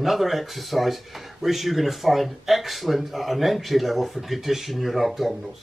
another exercise which you're going to find excellent at an entry level for conditioning your abdominals.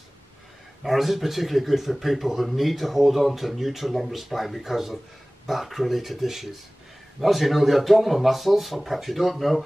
Now this is particularly good for people who need to hold on to neutral lumbar spine because of back related issues. And as you know the abdominal muscles, or perhaps you don't know,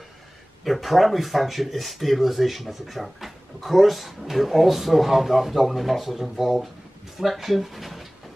their primary function is stabilization of the trunk. Of course you also have the abdominal muscles involved in flexion,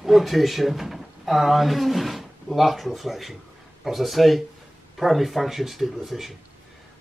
rotation and lateral flexion. As I say, primary function stabilization.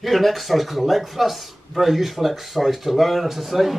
Here's an exercise called a leg thrust. Very useful exercise to learn, as I say.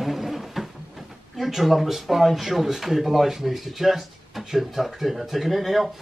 Neutral lumbar spine, shoulders stabilised, knees to chest, chin tucked in. Now take an inhale,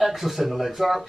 exhale, send the legs out,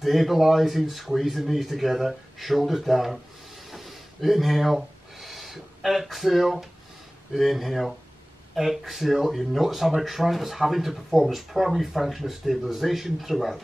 stabilising, squeeze the knees together, shoulders down. Inhale, exhale, inhale, exhale. You notice how my trunk is having to perform its primary function of stabilisation throughout.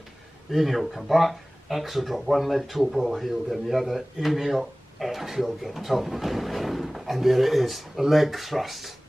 Inhale, come back. Exhale, drop one leg, toe ball heel, then the other. Inhale, exhale, get top. And there it is, a leg thrust.